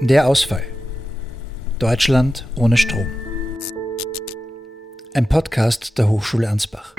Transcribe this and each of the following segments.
Der Ausfall. Deutschland ohne Strom. Ein Podcast der Hochschule Ansbach.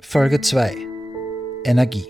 Folge 2. Energie.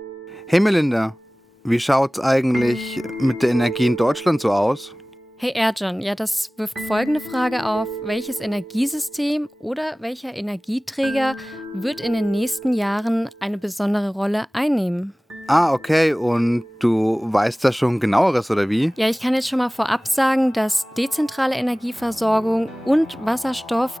Hey Melinda, wie schaut's eigentlich mit der Energie in Deutschland so aus? Hey Erjan, ja, das wirft folgende Frage auf. Welches Energiesystem oder welcher Energieträger wird in den nächsten Jahren eine besondere Rolle einnehmen? Ah, okay. Und du weißt da schon genaueres, oder wie? Ja, ich kann jetzt schon mal vorab sagen, dass dezentrale Energieversorgung und Wasserstoff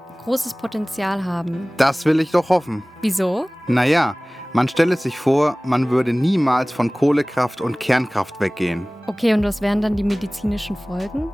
großes Potenzial haben. Das will ich doch hoffen. Wieso? Naja, man stelle sich vor, man würde niemals von Kohlekraft und Kernkraft weggehen. Okay, und was wären dann die medizinischen Folgen?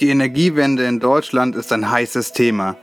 Die Energiewende in Deutschland ist ein heißes Thema.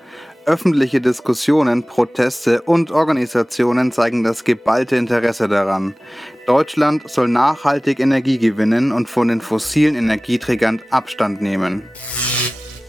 Öffentliche Diskussionen, Proteste und Organisationen zeigen das geballte Interesse daran. Deutschland soll nachhaltig Energie gewinnen und von den fossilen Energieträgern Abstand nehmen.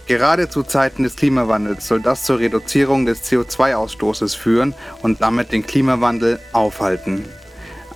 Gerade zu Zeiten des Klimawandels soll das zur Reduzierung des CO2-Ausstoßes führen und damit den Klimawandel aufhalten.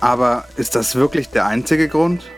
Aber ist das wirklich der einzige Grund?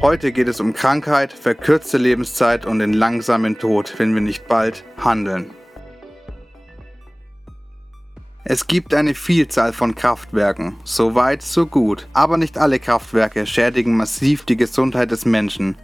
Heute geht es um Krankheit, verkürzte Lebenszeit und den langsamen Tod, wenn wir nicht bald handeln. Es gibt eine Vielzahl von Kraftwerken, so weit, so gut, aber nicht alle Kraftwerke schädigen massiv die Gesundheit des Menschen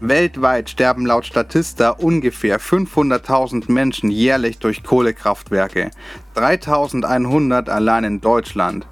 Weltweit sterben laut Statista ungefähr 500.000 Menschen jährlich durch Kohlekraftwerke, 3100 allein in Deutschland.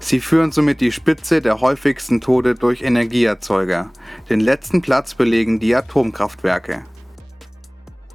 Sie führen somit die Spitze der häufigsten Tode durch Energieerzeuger. Den letzten Platz belegen die Atomkraftwerke.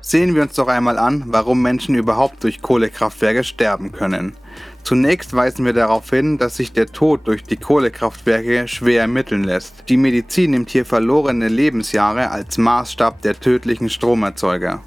Sehen wir uns doch einmal an, warum Menschen überhaupt durch Kohlekraftwerke sterben können. Zunächst weisen wir darauf hin, dass sich der Tod durch die Kohlekraftwerke schwer ermitteln lässt. Die Medizin nimmt hier verlorene Lebensjahre als Maßstab der tödlichen Stromerzeuger.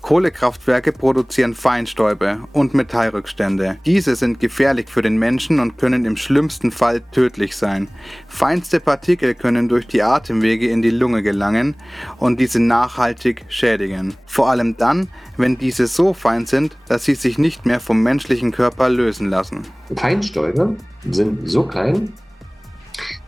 Kohlekraftwerke produzieren Feinstäube und Metallrückstände. Diese sind gefährlich für den Menschen und können im schlimmsten Fall tödlich sein. Feinste Partikel können durch die Atemwege in die Lunge gelangen und diese nachhaltig schädigen. Vor allem dann, wenn diese so fein sind, dass sie sich nicht mehr vom menschlichen Körper lösen lassen. Feinstäube sind so klein,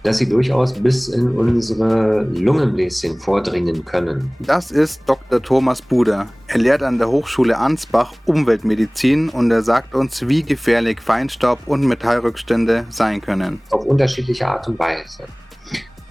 dass sie durchaus bis in unsere Lungenbläschen vordringen können. Das ist Dr. Thomas Buder. Er lehrt an der Hochschule Ansbach Umweltmedizin und er sagt uns, wie gefährlich Feinstaub und Metallrückstände sein können. Auf unterschiedliche Art und Weise.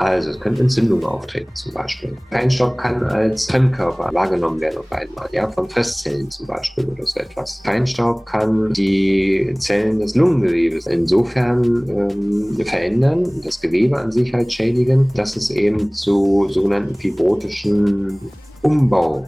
Also es können Entzündungen auftreten zum Beispiel. Feinstaub kann als Fremdkörper wahrgenommen werden auf einmal, ja, von Fresszellen zum Beispiel oder so etwas. Feinstaub kann die Zellen des Lungengewebes insofern ähm, verändern, das Gewebe an sich halt schädigen, dass es eben zu sogenannten fibrotischen Umbau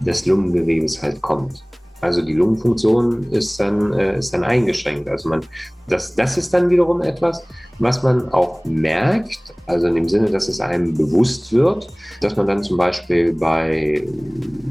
des Lungengewebes halt kommt. Also die Lungenfunktion ist dann, äh, ist dann eingeschränkt. Also man, das, das ist dann wiederum etwas, was man auch merkt, also in dem Sinne, dass es einem bewusst wird, dass man dann zum Beispiel bei,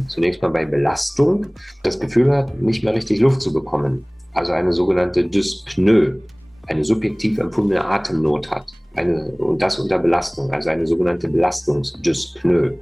zunächst mal bei Belastung das Gefühl hat, nicht mehr richtig Luft zu bekommen. Also eine sogenannte Dyspnoe, eine subjektiv empfundene Atemnot hat. Eine, und das unter Belastung, also eine sogenannte Belastungsdyspnoe.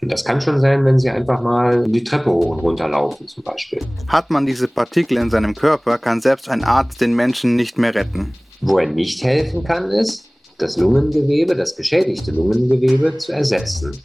Und das kann schon sein, wenn Sie einfach mal die Treppe hoch und runter laufen zum Beispiel. Hat man diese Partikel in seinem Körper, kann selbst ein Arzt den Menschen nicht mehr retten. Wo er nicht helfen kann, ist, das Lungengewebe, das geschädigte Lungengewebe zu ersetzen.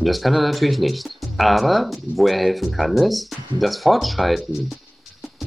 Und das kann er natürlich nicht. Aber wo er helfen kann, ist, das Fortschreiten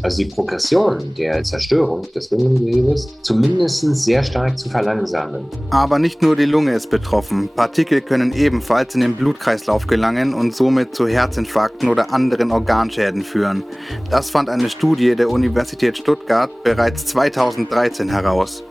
also die Progression der Zerstörung des Lungengewebes zumindest sehr stark zu verlangsamen. Aber nicht nur die Lunge ist betroffen. Partikel können ebenfalls in den Blutkreislauf gelangen und somit zu Herzinfarkten oder anderen Organschäden führen. Das fand eine Studie der Universität Stuttgart bereits 2013 heraus.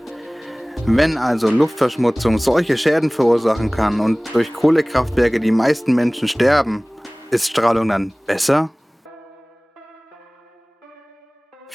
Wenn also Luftverschmutzung solche Schäden verursachen kann und durch Kohlekraftwerke die meisten Menschen sterben, ist Strahlung dann besser?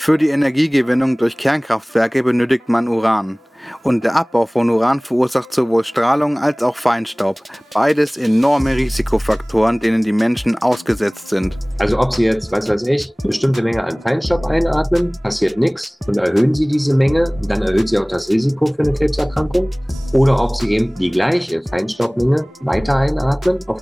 Für die Energiegewinnung durch Kernkraftwerke benötigt man Uran. Und der Abbau von Uran verursacht sowohl Strahlung als auch Feinstaub. Beides enorme Risikofaktoren, denen die Menschen ausgesetzt sind. Also ob Sie jetzt, weiß weiß ich, eine bestimmte Menge an Feinstaub einatmen, passiert nichts und erhöhen Sie diese Menge, dann erhöht Sie auch das Risiko für eine Krebserkrankung. Oder ob Sie eben die gleiche Feinstaubmenge weiter einatmen auf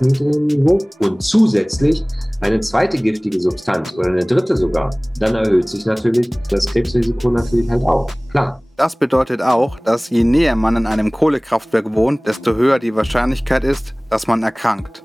niedrigem Niveau und zusätzlich eine zweite giftige Substanz oder eine dritte sogar, dann erhöht sich natürlich das Krebsrisiko natürlich halt auch. Klar. Das bedeutet auch, dass je näher man an einem Kohlekraftwerk wohnt, desto höher die Wahrscheinlichkeit ist, dass man erkrankt.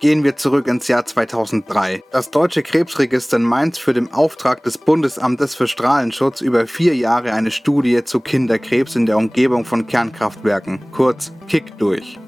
Gehen wir zurück ins Jahr 2003. Das Deutsche Krebsregister in Mainz führt im Auftrag des Bundesamtes für Strahlenschutz über vier Jahre eine Studie zu Kinderkrebs in der Umgebung von Kernkraftwerken, kurz KIK, durch.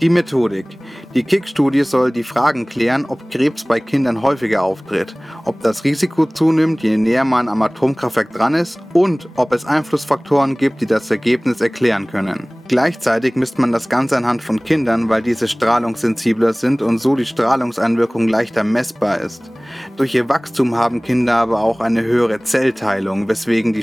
Die Methodik. Die KIK-Studie soll die Fragen klären, ob Krebs bei Kindern häufiger auftritt, ob das Risiko zunimmt, je näher man am Atomkraftwerk dran ist und ob es Einflussfaktoren gibt, die das Ergebnis erklären können. Gleichzeitig misst man das Ganze anhand von Kindern, weil diese strahlungssensibler sind und so die Strahlungseinwirkung leichter messbar ist. Durch ihr Wachstum haben Kinder aber auch eine höhere Zellteilung, weswegen die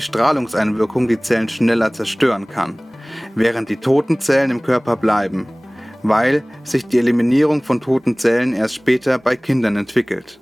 Strahlungseinwirkung die Zellen schneller zerstören kann, während die toten Zellen im Körper bleiben weil sich die Eliminierung von toten Zellen erst später bei Kindern entwickelt.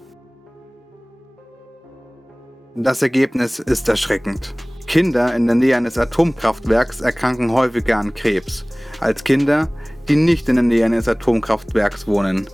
Das Ergebnis ist erschreckend. Kinder in der Nähe eines Atomkraftwerks erkranken häufiger an Krebs als Kinder, die nicht in der Nähe eines Atomkraftwerks wohnen.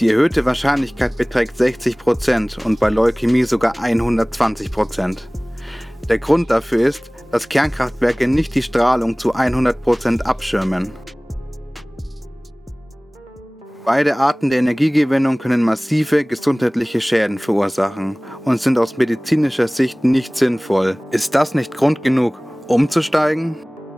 Die erhöhte Wahrscheinlichkeit beträgt 60% und bei Leukämie sogar 120%. Der Grund dafür ist, dass Kernkraftwerke nicht die Strahlung zu 100% abschirmen. Beide Arten der Energiegewinnung können massive gesundheitliche Schäden verursachen und sind aus medizinischer Sicht nicht sinnvoll. Ist das nicht Grund genug, umzusteigen?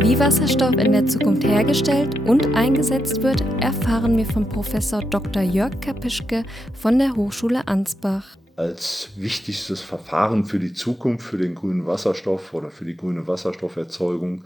Wie Wasserstoff in der Zukunft hergestellt und eingesetzt wird, erfahren wir von Professor Dr. Jörg Kapischke von der Hochschule Ansbach als wichtigstes Verfahren für die Zukunft, für den grünen Wasserstoff oder für die grüne Wasserstofferzeugung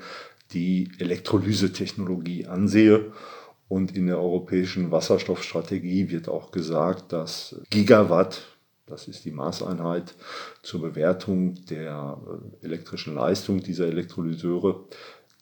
die Elektrolysetechnologie ansehe. Und in der europäischen Wasserstoffstrategie wird auch gesagt, dass Gigawatt, das ist die Maßeinheit zur Bewertung der äh, elektrischen Leistung dieser Elektrolyseure,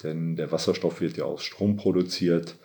denn der Wasserstoff wird ja aus Strom produziert,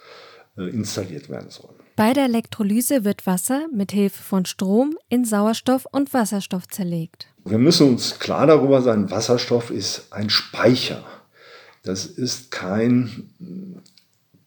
äh, installiert werden sollen. Bei der Elektrolyse wird Wasser mit Hilfe von Strom in Sauerstoff und Wasserstoff zerlegt. Wir müssen uns klar darüber sein, Wasserstoff ist ein Speicher. Das ist kein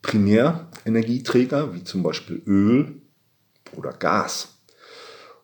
Primärenergieträger wie zum Beispiel Öl oder Gas.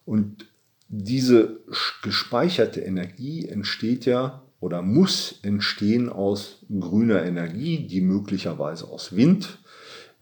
Und diese gespeicherte Energie entsteht ja oder muss entstehen aus grüner Energie, die möglicherweise aus Wind,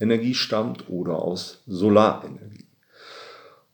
Energie stammt oder aus Solarenergie.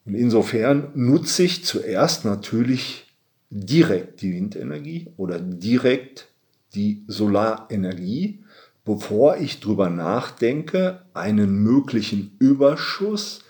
Und insofern nutze ich zuerst natürlich direkt die Windenergie oder direkt die Solarenergie, bevor ich darüber nachdenke, einen möglichen Überschuss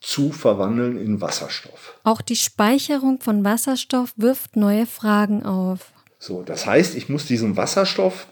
zu verwandeln in Wasserstoff. Auch die Speicherung von Wasserstoff wirft neue Fragen auf. So, das heißt, ich muss diesen Wasserstoff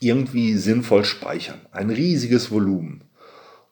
irgendwie sinnvoll speichern. Ein riesiges Volumen.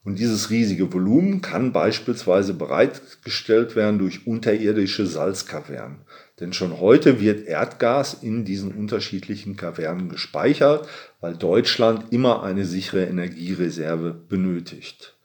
Und dieses riesige Volumen kann beispielsweise bereitgestellt werden durch unterirdische Salzkavernen. Denn schon heute wird Erdgas in diesen unterschiedlichen Kavernen gespeichert, weil Deutschland immer eine sichere Energiereserve benötigt.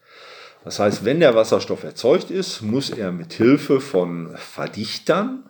Das heißt, wenn der Wasserstoff erzeugt ist, muss er mit Hilfe von Verdichtern,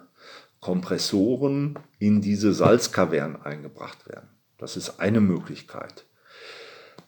Kompressoren in diese Salzkavernen eingebracht werden. Das ist eine Möglichkeit.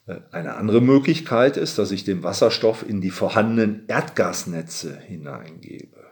Äh, eine andere Möglichkeit ist, dass ich den Wasserstoff in die vorhandenen Erdgasnetze hineingebe.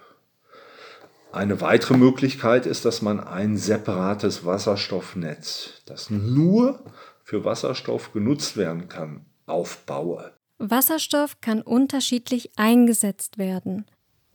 Eine weitere Möglichkeit ist, dass man ein separates Wasserstoffnetz, das nur für Wasserstoff genutzt werden kann, aufbaue. Wasserstoff kann unterschiedlich eingesetzt werden.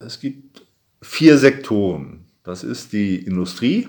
Es gibt vier Sektoren. Das ist die Industrie,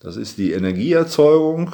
das ist die Energieerzeugung,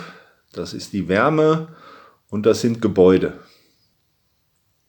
das ist die Wärme und das sind Gebäude.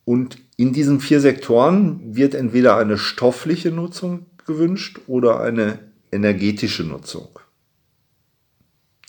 Und in diesen vier Sektoren wird entweder eine stoffliche Nutzung gewünscht oder eine energetische Nutzung.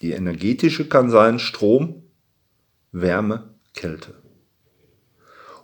Die energetische kann sein Strom, Wärme, Kälte.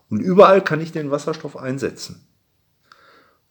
Und überall kann ich den Wasserstoff einsetzen.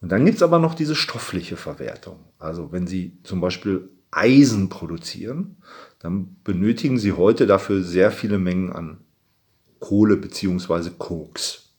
Und dann gibt es aber noch diese stoffliche Verwertung. Also wenn Sie zum Beispiel Eisen produzieren, dann benötigen Sie heute dafür sehr viele Mengen an Kohle bzw. Koks.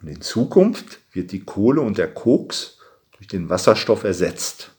Und in Zukunft wird die Kohle und der Koks durch den Wasserstoff ersetzt.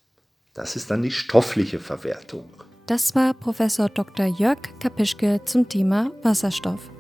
Das ist dann die stoffliche Verwertung. Das war Professor Dr. Jörg Kapischke zum Thema Wasserstoff.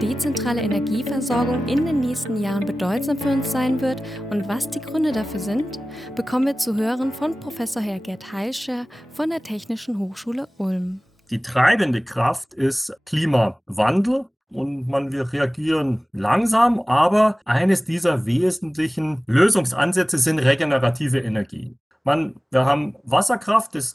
Dezentrale Energieversorgung in den nächsten Jahren bedeutsam für uns sein wird und was die Gründe dafür sind, bekommen wir zu hören von Professor Herr Gerd Heilscher von der Technischen Hochschule Ulm. Die treibende Kraft ist Klimawandel und man wir reagieren langsam, aber eines dieser wesentlichen Lösungsansätze sind regenerative Energien. Man, wir haben Wasserkraft, das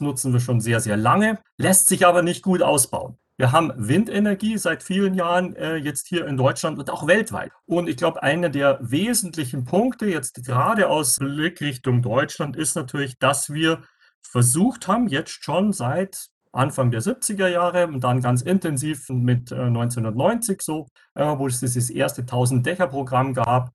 nutzen wir schon sehr, sehr lange, lässt sich aber nicht gut ausbauen. Wir haben Windenergie seit vielen Jahren äh, jetzt hier in Deutschland und auch weltweit. Und ich glaube, einer der wesentlichen Punkte jetzt gerade aus Blickrichtung Deutschland ist natürlich, dass wir versucht haben, jetzt schon seit Anfang der 70er Jahre und dann ganz intensiv mit äh, 1990 so, äh, wo es dieses erste 1000-Dächer-Programm gab,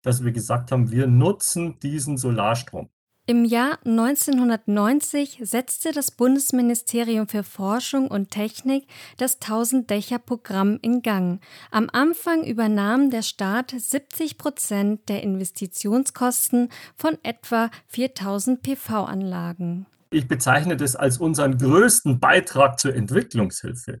dass wir gesagt haben, wir nutzen diesen Solarstrom. Im Jahr 1990 setzte das Bundesministerium für Forschung und Technik das 1000-Dächer-Programm in Gang. Am Anfang übernahm der Staat 70 Prozent der Investitionskosten von etwa 4000 PV-Anlagen. Ich bezeichne das als unseren größten Beitrag zur Entwicklungshilfe.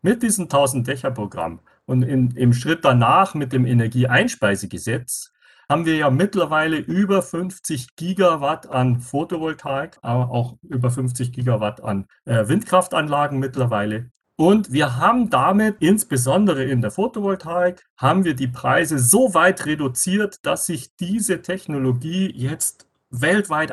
Mit diesem 1000-Dächer-Programm und in, im Schritt danach mit dem Energieeinspeisegesetz haben wir ja mittlerweile über 50 Gigawatt an Photovoltaik, aber auch über 50 Gigawatt an äh, Windkraftanlagen mittlerweile. Und wir haben damit, insbesondere in der Photovoltaik, haben wir die Preise so weit reduziert, dass sich diese Technologie jetzt weltweit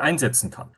einsetzen kann.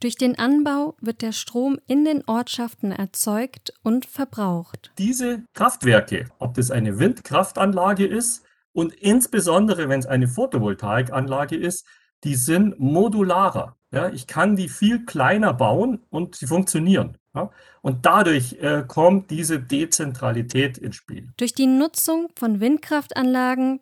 Durch den Anbau wird der Strom in den Ortschaften erzeugt und verbraucht. Diese Kraftwerke, ob das eine Windkraftanlage ist und insbesondere wenn es eine Photovoltaikanlage ist, die sind modularer. Ja, ich kann die viel kleiner bauen und sie funktionieren. Ja, und dadurch äh, kommt diese Dezentralität ins Spiel. Durch die Nutzung von Windkraftanlagen,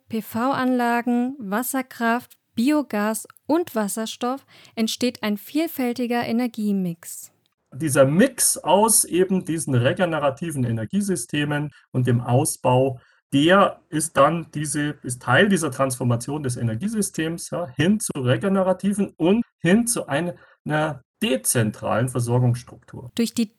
PV-Anlagen, Wasserkraft, Biogas und Wasserstoff entsteht ein vielfältiger Energiemix. Dieser Mix aus eben diesen regenerativen Energiesystemen und dem Ausbau, der ist dann diese, ist Teil dieser Transformation des Energiesystems ja, hin zu regenerativen und hin zu einer, einer dezentralen Versorgungsstruktur. Durch die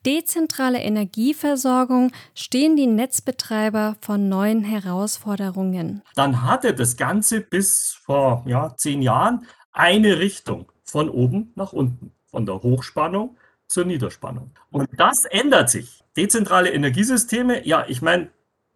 dezentrale Energieversorgung stehen die Netzbetreiber vor neuen Herausforderungen. Dann hatte das Ganze bis vor ja, zehn Jahren eine Richtung, von oben nach unten, von der Hochspannung zur Niederspannung. Und das ändert sich. Dezentrale Energiesysteme, ja, ich meine,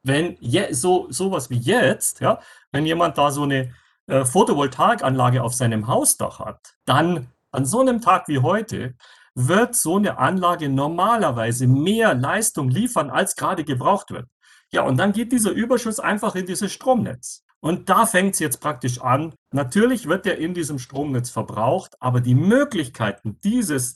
wenn je, so sowas wie jetzt, ja, wenn jemand da so eine äh, Photovoltaikanlage auf seinem Hausdach hat, dann an so einem Tag wie heute wird so eine Anlage normalerweise mehr Leistung liefern, als gerade gebraucht wird. Ja, und dann geht dieser Überschuss einfach in dieses Stromnetz. Und da fängt es jetzt praktisch an. Natürlich wird der in diesem Stromnetz verbraucht, aber die Möglichkeiten dieses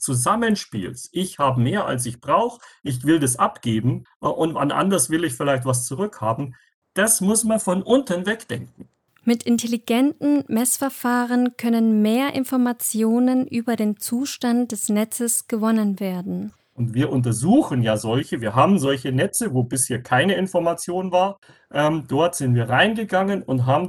Zusammenspiels, ich habe mehr als ich brauche, ich will das abgeben äh, und an anders will ich vielleicht was zurückhaben, das muss man von unten wegdenken. Mit intelligenten Messverfahren können mehr Informationen über den Zustand des Netzes gewonnen werden. Und wir untersuchen ja solche, wir haben solche Netze, wo bisher keine Information war. Ähm, dort sind wir reingegangen und haben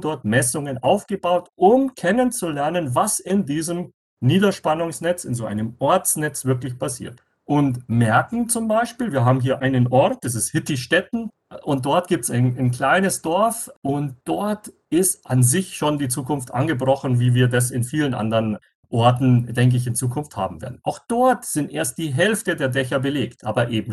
dort Messungen aufgebaut, um kennenzulernen, was in diesem Niederspannungsnetz, in so einem Ortsnetz wirklich passiert. Und merken zum Beispiel, wir haben hier einen Ort, das ist Hittistetten, und dort gibt es ein, ein, kleines Dorf und dort ist an sich schon die Zukunft angebrochen, wie wir das in vielen anderen Orten, denke ich, in Zukunft haben werden. Auch dort sind erst die Hälfte der Dächer belegt, aber eben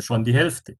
schon die Hälfte.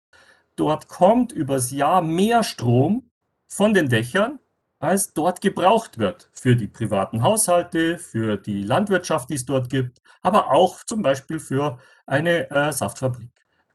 Dort kommt übers Jahr mehr Strom von den Dächern, als dort gebraucht wird für die privaten Haushalte, für die Landwirtschaft, die es dort gibt, aber auch zum Beispiel für eine äh, Saftfabrik.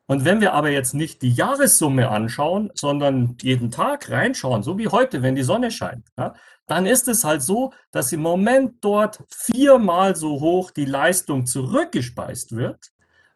Und wenn wir aber jetzt nicht die Jahressumme anschauen, sondern jeden Tag reinschauen, so wie heute, wenn die Sonne scheint, ja, dann ist es halt so, dass im Moment dort viermal so hoch die Leistung zurückgespeist wird,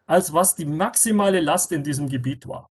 als was die maximale Last in diesem Gebiet war.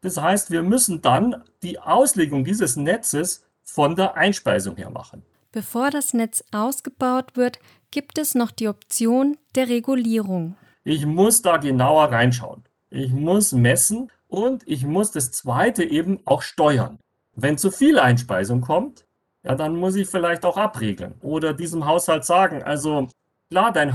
Das heißt, wir müssen dann die Auslegung dieses Netzes von der Einspeisung her machen. Bevor das Netz ausgebaut wird, gibt es noch die Option der Regulierung. Ich muss da genauer reinschauen. Ich muss messen und ich muss das zweite eben auch steuern. Wenn zu viel Einspeisung kommt, ja, dann muss ich vielleicht auch abregeln oder diesem Haushalt sagen, also klar, dein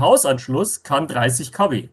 Hausanschluss kann 30 kW.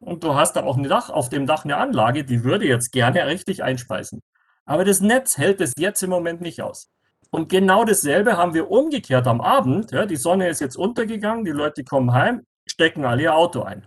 Und du hast da auch ein Dach, auf dem Dach eine Anlage, die würde jetzt gerne richtig einspeisen. Aber das Netz hält es jetzt im Moment nicht aus. Und genau dasselbe haben wir umgekehrt am Abend. Ja, die Sonne ist jetzt untergegangen, die Leute kommen heim, stecken alle ihr Auto ein.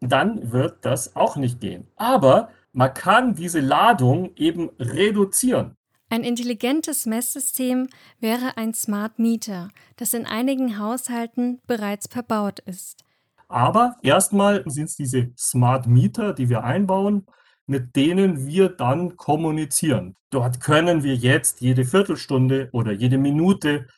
Dann wird das auch nicht gehen. Aber man kann diese Ladung eben reduzieren. Ein intelligentes Messsystem wäre ein Smart Meter, das in einigen Haushalten bereits verbaut ist. Aber erstmal sind es diese Smart Meter, die wir einbauen, mit denen wir dann kommunizieren. Dort können wir jetzt jede Viertelstunde oder jede Minute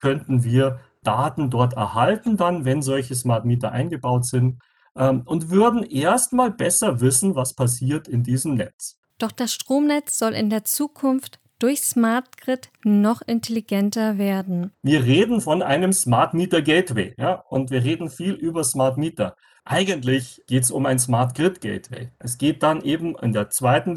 könnten wir Daten dort erhalten, dann, wenn solche Smart Meter eingebaut sind, und würden erstmal besser wissen, was passiert in diesem Netz. Doch das Stromnetz soll in der Zukunft durch Smart Grid noch intelligenter werden. Wir reden von einem Smart Meter Gateway, ja, und wir reden viel über Smart Meter. Eigentlich geht es um ein Smart Grid Gateway. Es geht dann eben in der zweiten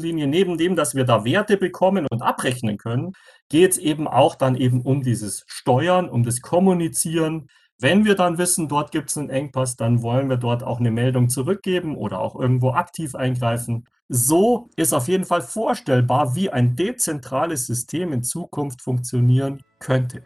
Linie, neben dem, dass wir da Werte bekommen und abrechnen können, geht es eben auch dann eben um dieses Steuern, um das Kommunizieren. Wenn wir dann wissen, dort gibt es einen Engpass, dann wollen wir dort auch eine Meldung zurückgeben oder auch irgendwo aktiv eingreifen. So ist auf jeden Fall vorstellbar, wie ein dezentrales System in Zukunft funktionieren könnte.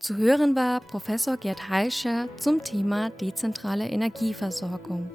Zu hören war Professor Gerd Heischer zum Thema dezentrale Energieversorgung.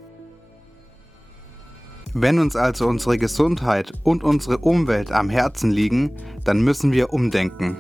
Wenn uns also unsere Gesundheit und unsere Umwelt am Herzen liegen, dann müssen wir umdenken.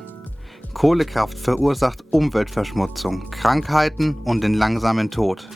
Kohlekraft verursacht Umweltverschmutzung, Krankheiten und den langsamen Tod.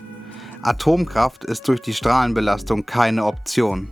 Atomkraft ist durch die Strahlenbelastung keine Option.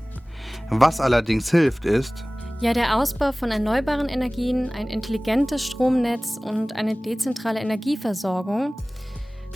Was allerdings hilft ist, ja, der Ausbau von erneuerbaren Energien, ein intelligentes Stromnetz und eine dezentrale Energieversorgung.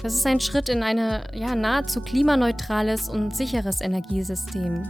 Das ist ein Schritt in ein ja, nahezu klimaneutrales und sicheres Energiesystem.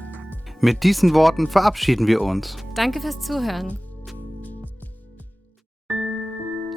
Mit diesen Worten verabschieden wir uns. Danke fürs Zuhören.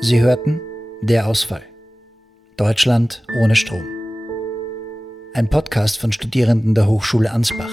Sie hörten Der Ausfall. Deutschland ohne Strom. Ein Podcast von Studierenden der Hochschule Ansbach.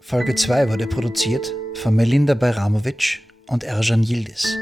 Folge 2 wurde produziert von Melinda Bajramovic und Erjan Yildiz.